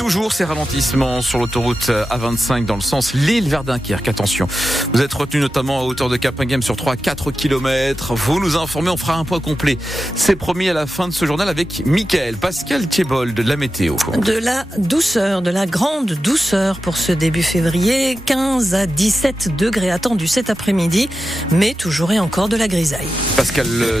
toujours ces ralentissements sur l'autoroute A25 dans le sens Lille vers Dunkerque. Attention, vous êtes retenu notamment à hauteur de Capinghem sur 3 4 km. Vous nous informez, on fera un point complet. C'est promis à la fin de ce journal avec Michael Pascal Thiebold de la météo. De la douceur, de la grande douceur pour ce début février. 15 à 17 degrés attendus cet après-midi, mais toujours et encore de la grisaille. Pascal, le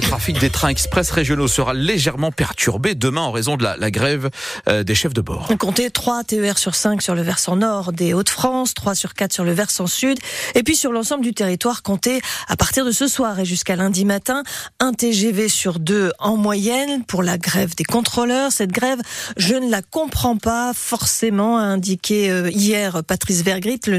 trafic des trains express régionaux sera légèrement perturbé demain en raison de la, la grève euh, des chefs de bord. On comptait 3 TER sur 5 sur le versant nord des Hauts-de-France, 3 sur 4 sur le versant sud, et puis sur l'ensemble du territoire, comptez à partir de ce soir et jusqu'à lundi matin, un TGV sur deux en moyenne pour la grève des contrôleurs. Cette grève, je ne la comprends pas forcément, a indiqué euh, hier Patrice Vergrit, le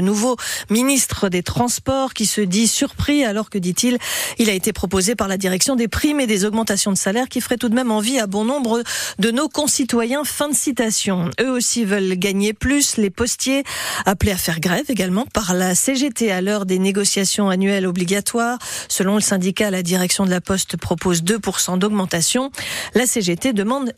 nouveau ministre des Transports, qui se dit surpris alors que, dit-il, il a été proposé par la direction des primes et des augmentations de salaire qui feraient tout de même envie à bon nombre de nos concitoyens. Fin de citation. Eux aussi veulent gagner plus. Les postiers appelés à faire grève également par la CGT à l'heure des négociations annuelles obligatoires. Selon le syndicat, la direction de la Poste propose 2% d'augmentation. La CGT demande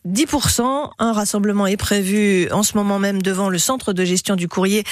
10%. Un rassemblement est prévu en ce moment même devant le centre de gestion du courrier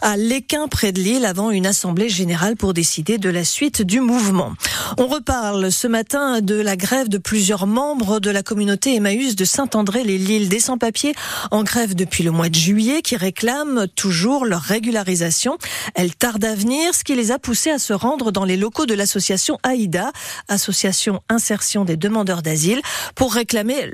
à Léquin, près de Lille, avant une assemblée générale pour décider de la suite du mouvement. On reparle ce matin de la grève de plusieurs membres de la communauté Emmaüs de Saint-André-les-Lilles, des sans-papiers en grève depuis le mois de juillet, qui réclament toujours leur régularisation. Elle tarde à venir, ce qui les a poussés à se rendre dans les locaux de l'association AIDA, association insertion des demandeurs d'asile, pour réclamer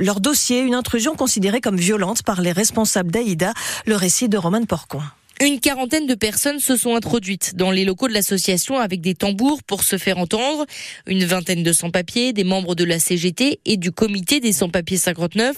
leur dossier, une intrusion considérée comme violente par les responsables d'AIDA. Le récit de Roman Porcon. Une quarantaine de personnes se sont introduites dans les locaux de l'association avec des tambours pour se faire entendre. Une vingtaine de sans-papiers, des membres de la CGT et du comité des sans-papiers 59.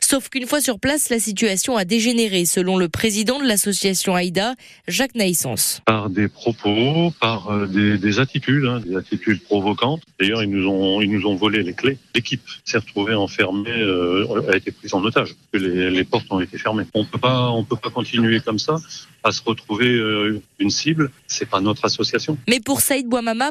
Sauf qu'une fois sur place, la situation a dégénéré, selon le président de l'association AIDA, Jacques Naissance. Par des propos, par euh, des, des attitudes, hein, des attitudes provocantes. D'ailleurs, ils nous ont, ils nous ont volé les clés. L'équipe s'est retrouvée enfermée, euh, a été prise en otage. Les, les portes ont été fermées. On peut pas, on peut pas continuer comme ça à se retrouver euh, une cible. C'est pas notre association. Mais pour Saïd Bouamama,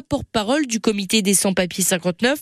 porte-parole du comité des sans-papiers 59,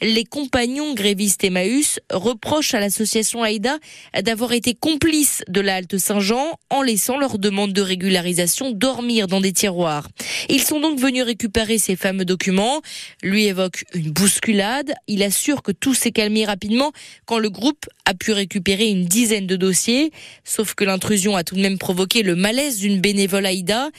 les compagnons grévistes Emmaüs reprochent à l'association Aïda d'avoir été complices de la halte Saint-Jean en laissant leur demande de régularisation dormir dans des tiroirs. Ils sont donc venus récupérer ces fameux documents. Lui évoque une bousculade. Il assure que tout s'est calmé rapidement quand le groupe a pu récupérer une dizaine de dossiers. Sauf que l'intrusion a tout de même provoqué le malaise d'une bénévole Aïda.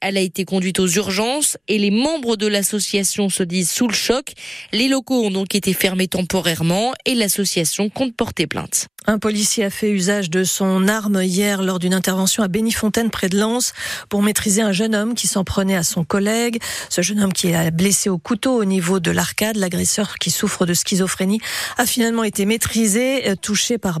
Elle a été conduite aux urgences et les membres de l'association se disent sous le choc. Les locaux ont donc été fermés temporairement et l'association compte porter plainte. Un policier a fait usage de son arme hier lors d'une intervention à Bénifontaine près de Lens pour maîtriser un jeune homme qui s'en prenait à son collègue. Ce jeune homme qui a blessé au couteau au niveau de l'arcade, l'agresseur qui souffre de schizophrénie, a finalement été maîtrisé, euh, touché par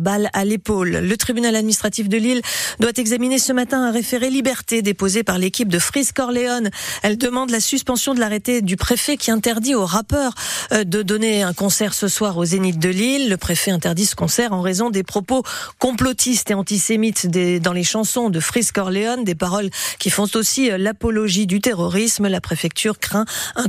balle à l'épaule. Le tribunal administratif de Lille doit examiner ce matin un référé liberté déposé par l'équipe de Frise Corleone. Elle demande la suspension de l'arrêté du préfet qui interdit aux rappeurs euh, de donner un concert ce soir au Zénith de Lille. Le préfet interdit ce concert en raison des propos complotistes et antisémites dans les chansons de Fris Corleone, des paroles qui font aussi euh, l'apologie du terrorisme. La préfecture craint un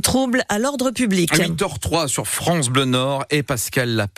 trouble à l'ordre public. 8h03 sur France Bleu Nord et Pascal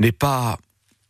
n'est pas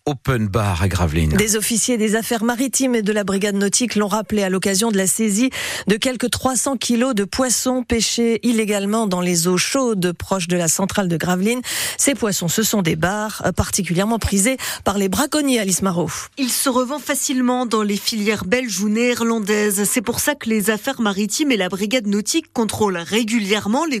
Open Bar à Gravelines. Des officiers des affaires maritimes et de la brigade nautique l'ont rappelé à l'occasion de la saisie de quelques 300 kilos de poissons pêchés illégalement dans les eaux chaudes proches de la centrale de Gravelines. Ces poissons, ce sont des bars particulièrement prisés par les braconniers, Alice Marot. Ils se revendent facilement dans les filières belges ou néerlandaises. C'est pour ça que les affaires maritimes et la brigade nautique contrôlent régulièrement les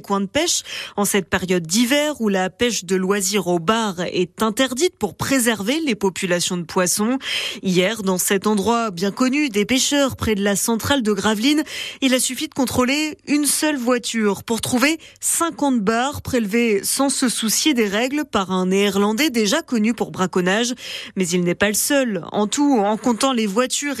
coins de pêche en cette période d'hiver où la pêche de loisirs au bar est interdite pour préserver les populations de poissons. Hier, dans cet endroit bien connu des pêcheurs près de la centrale de Gravelines, il a suffi de contrôler une seule voiture pour trouver 50 bars prélevés sans se soucier des règles par un néerlandais déjà connu pour braconnage. Mais il n'est pas le seul. En tout, en comptant les voitures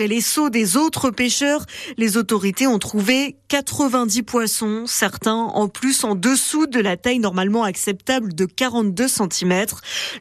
et les seaux des autres pêcheurs, les autorités ont trouvé 90 poissons, certains en plus en dessous de la taille normalement acceptable de 42 cm.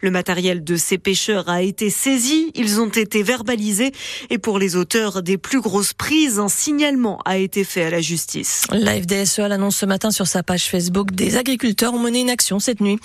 Le matériel de ces pêcheurs a été saisi, ils ont été verbalisés et pour les auteurs des plus grosses prises, un signalement a été fait à la justice. La FDSE annonce ce matin sur sa page Facebook des agriculteurs ont mené une action cette nuit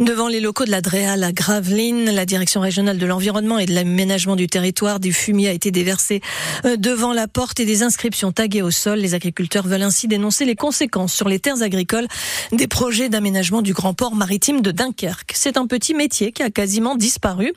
devant les locaux de la DREAL à Gravelines. La direction régionale de l'environnement et de l'aménagement du territoire du fumier a été déversé euh, devant la porte et des inscriptions taguées au sol. Les agriculteurs veulent ainsi dénoncer les conséquences sur les terres agricoles des projets d'aménagement du grand port maritime de Dunkerque. C'est un petit métier qui a quasiment disparu.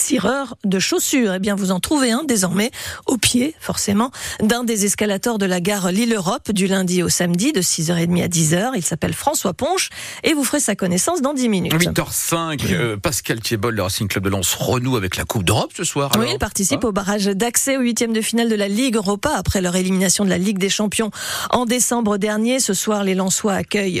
Cireur de chaussures, eh bien vous en trouvez un désormais au pied, forcément, d'un des escalators de la gare Lille-Europe du lundi au samedi de 6h30 à 10h. Il s'appelle François Ponche et vous ferez sa connaissance dans 10 minutes. 8h05, euh, Pascal Thiebol, le Racing Club de Lens renoue avec la Coupe d'Europe ce soir. Oui, il participe au barrage d'accès au huitième de finale de la Ligue Europa après leur élimination de la Ligue des Champions en décembre dernier. Ce soir, les Lensois accueillent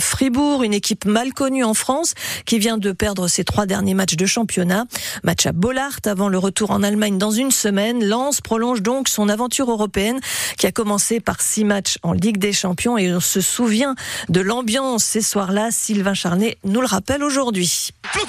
Fribourg, une équipe mal connue en France qui vient de perdre ses trois derniers matchs de championnat. Match à Avant le retour en Allemagne dans une semaine. Lens prolonge donc son aventure européenne qui a commencé par six matchs en Ligue des Champions et on se souvient de l'ambiance ces soirs-là. Sylvain Charnet nous le rappelle aujourd'hui. le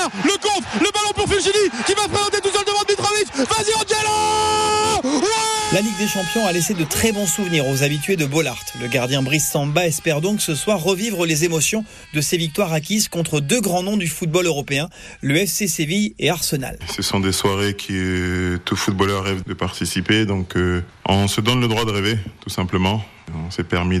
contre, le ballon pour Fulgini qui va présenter tout seul devant Mitrovic. Vas-y Angelo La Ligue des Champions a laissé de très bons souvenirs aux habitués de Bollard. Le gardien Brice Samba espère donc ce soir revivre les émotions de ses victoires acquises contre deux grands noms du football européen, le FC Séville et Arsenal. Ce sont des soirées qui euh, tout footballeur rêve de participer, donc euh, on se donne le droit de rêver, tout simplement. On s'est permis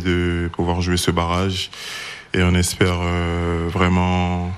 de pouvoir jouer ce barrage et on espère euh, vraiment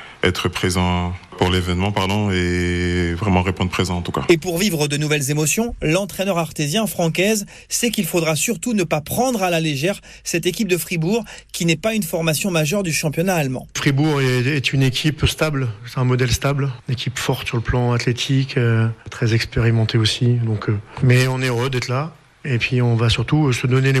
être présent pour l'événement, pardon, et vraiment répondre présent en tout cas. Et pour vivre de nouvelles émotions, l'entraîneur artésien Francaise sait qu'il faudra surtout ne pas prendre à la légère cette équipe de Fribourg qui n'est pas une formation majeure du championnat allemand. Fribourg est une équipe stable, c'est un modèle stable, une équipe forte sur le plan athlétique, euh, très expérimentée aussi. Donc, euh, mais on est heureux d'être là. Et puis on va surtout se donner les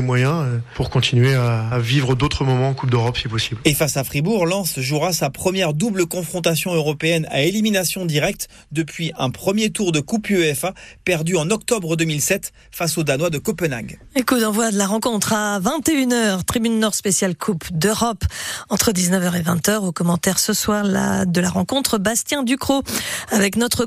moyens euh, pour continuer à, vivre d'autres moments en Coupe d'Europe si possible. Et face à Fribourg, Lens jouera sa première double confrontation européenne à élimination directe depuis un premier tour de Coupe UEFA perdu en octobre 2007 face aux Danois de Copenhague. Écoute, d'envoi de la rencontre à 21h, Tribune Nord spéciale Coupe d'Europe entre 19h et 20h. Au commentaire ce soir de la rencontre, Bastien Ducrot avec notre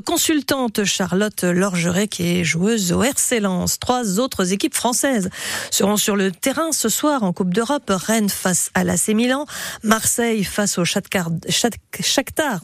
consultante Charlotte Lorgeret qui est joueuse au RC Lens. Trois autres équipes françaises seront sur le terrain ce soir en Coupe d'Europe. Rennes face à l'AC Milan, Marseille face au Shakhtar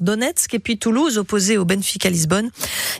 Donetsk et puis Toulouse opposé au Benfica Lisbonne.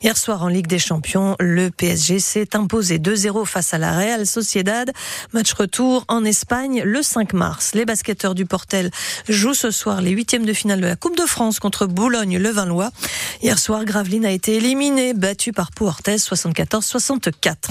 Hier soir en Ligue des Champions, le PSG s'est imposé 2-0 face à la Real Sociedad. Match retour en Espagne le 5 mars. Les basketteurs du Portel jouent ce soir les huitièmes de finale de la Coupe de France contre Boulogne-le-Valois. Hier soir, Gravelines a été éliminé, battu par Pau 74-64.